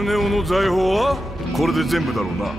ルネオの財宝はこれで全部だろうな。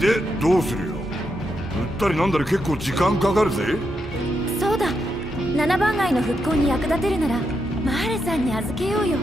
でどうするよ。売ったりなんだり結構時間かかるぜ。そうだ。7番街の復興に役立てるならマーレさんに預けようよ。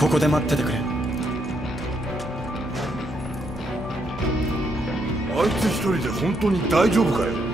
ここで待っててくれ。あいつ一人で本当に大丈夫かよ。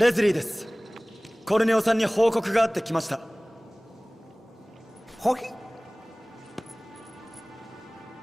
レズリーです。コルネオさんに報告があってきました。はい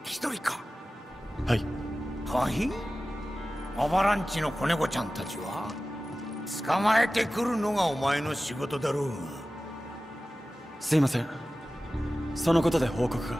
一人か。はい。はいアバランチの子猫ちゃんたちは？捕まえてくるのがお前の仕事だろう。がすいません。そのことで報告が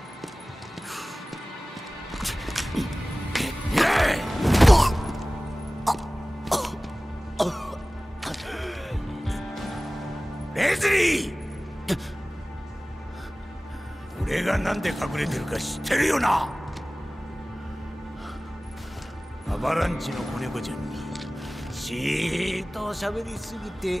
しーっと喋りすぎて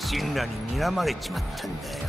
神羅に睨まれちまったんだよ。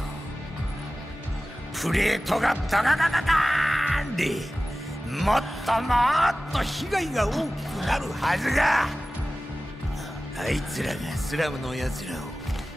プレートがダガガガガーンでもっともっと被害が大きくなるはずがあいつらがスラムのやつらを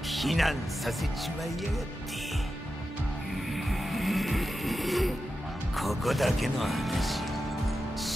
避難させちまいやがって。ここだけの話。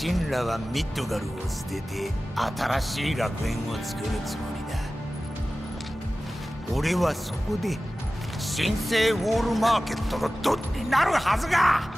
神羅はミッドガルを捨てて新しい楽園を作るつもりだ。俺はそこで神聖ウォールマーケットのドンになるはずが！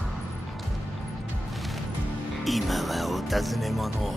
今はお尋ね者を。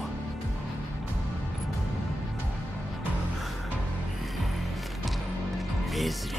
レズリー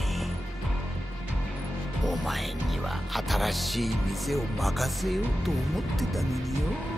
お前には新しい店を任せようと思ってたのによ。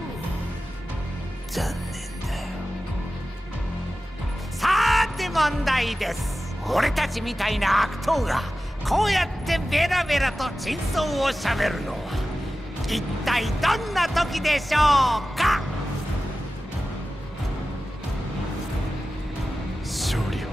残念だよ。さーて問題です。俺たちみたいな悪党がこうやってベラベラと真相をしゃべるのは一体どんな時でしょうか？勝利を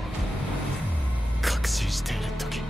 確信している時。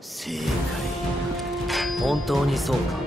正解。本当にそうか。はい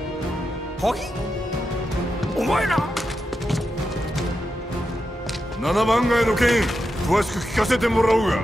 お前ら？七番街の件詳しく聞かせてもらおうが。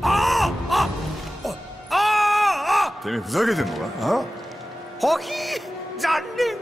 あああああてめえふざけてんのか？あ？ほひ残念。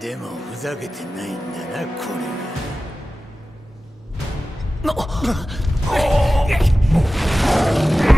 でもふざけてないんだなこれが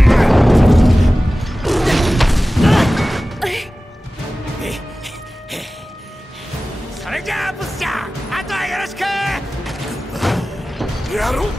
やろう。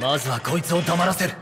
まずはこいつを黙らせる。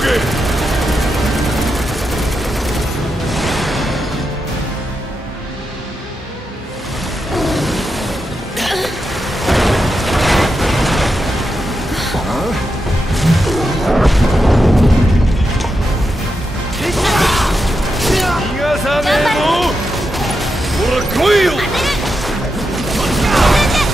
the game!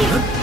うん。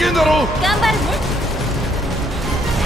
けんだろ頑張るね。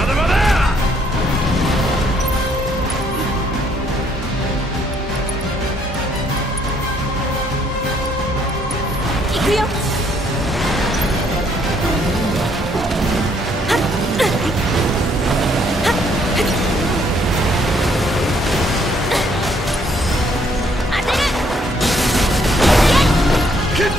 まだまだ。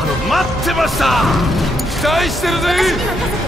たの待ってました期待してるぜ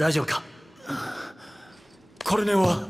大丈夫か？コルネオは？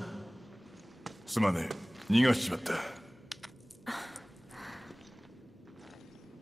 すまねえ。逃がしちまった。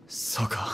そうか。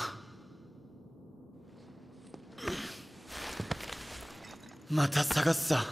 また探すさ。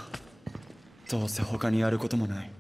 どうせ他にやることもない。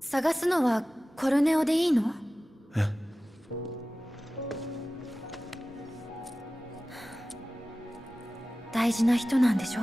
探すのはコルネオでいいの？大事な人なんでしょ？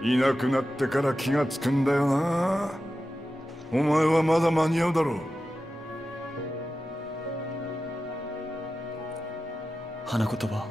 いなくなってから気がつくんだよな。お前はまだ間に合うだろう。花言葉。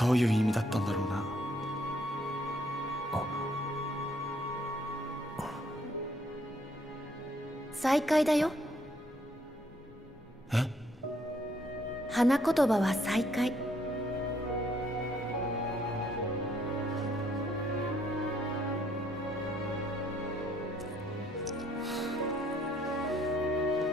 どういう意味だったんだろうな。再会だよ花言葉は再会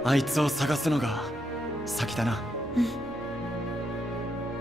あいつを探すのが先だな。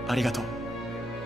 ありがとう。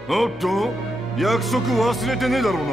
おっと約束忘れてねえだろう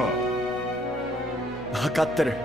な。分かってる。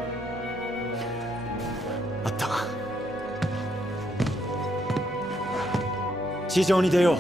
あった地上に出よ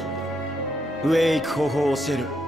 う。上へ行く方法を教える。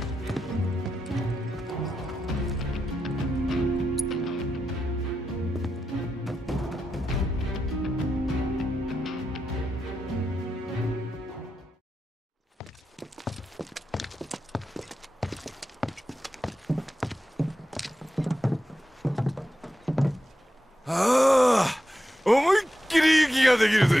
思いっきり息ができるぜ。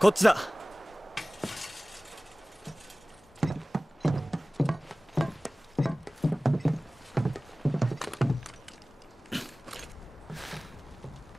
こっちだ。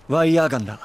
ワイヤーガンだ。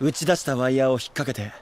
打ち出したワイヤーを引っ掛けて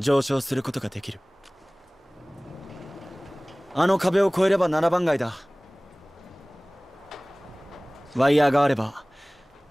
上昇することができる。あの壁を越えれば7番街だ。ワイヤーがあれば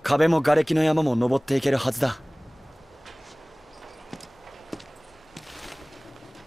壁も瓦礫の山も登っていけるはずだ。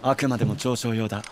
あくまでも上昇用だ。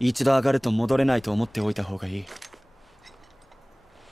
一度上がると戻れないと思っておいた方がいい。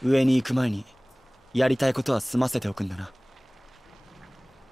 上に行く前にやりたいことは済ませておくんだな。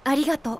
ありがとう。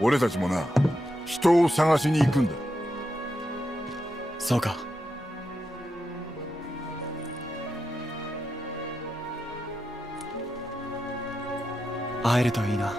俺たちもな人を探しに行くんだ。そうか会えるといいな。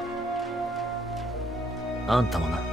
あんたもな。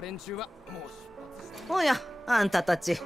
た連中はもうおやあんたたち。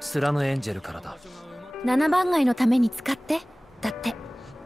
スラムエンジェルからだ。7番街のために使って。だって。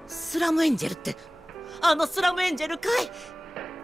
スラムエンジェルってあのスラムエンジェルかい。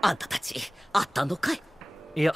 あんたたちあったのかい。いや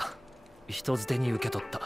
人づてに受け取った。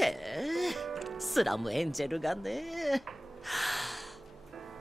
へえスラムエンジェルがね。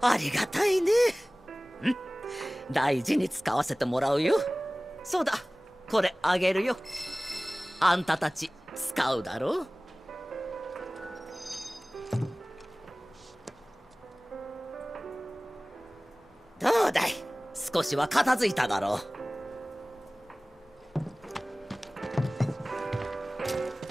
ありがたいね。ん。大事に使わせてもらうよ。そうだこれあげるよあんたたち使うだろ？うどうだい？少しは片付いただろう。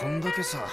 こんだけさ。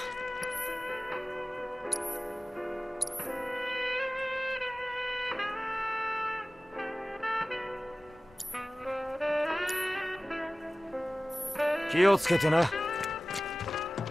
気をつけてな。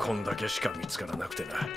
こんだけしか見つからなくてな。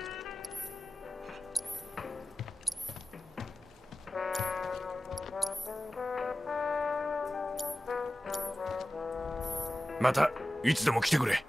またいつでも来てくれ。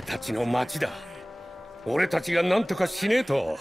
俺たちの町だ。俺たちが何とかしねえと。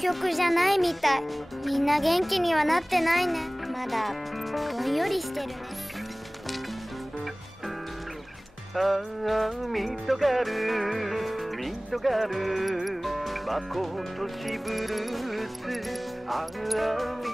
曲じゃないみたい。みんな元気にはなってないね。まだどんよりしてるね。ああミトガルミトガルまことしブルースああミ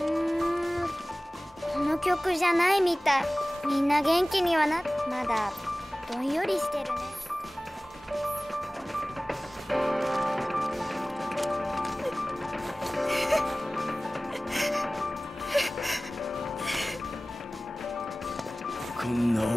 うーん。この曲じゃないみたい。みんな元気にはなまだどんよりしてるね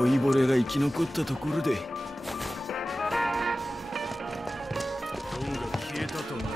老いぼれが生き残ったところで。ドンが消えたとなる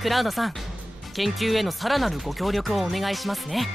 クラウドさん研究へのさらなるご協力をお願いしますね。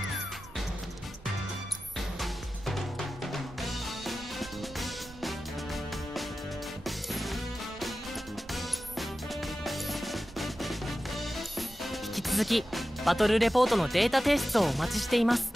引き続きバトルレポートのデータ提出をお待ちしています。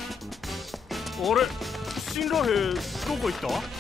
あれ新羅兵どこ行った？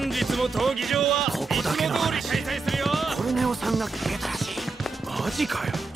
本日も闘技場はここだけの通り開催するよ。コルネオさんが消えたらしい。マジかよ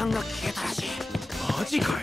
さんが消えたらしい。マジかよ。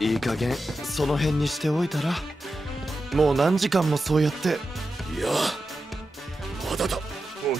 いい加減その辺にしておいたらもう何時間もそうやって。いや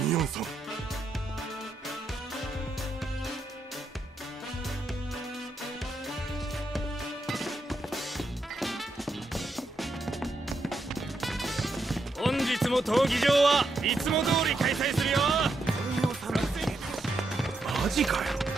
ンさん。本日も闘技場はいつも通り開催するよ。マジかよ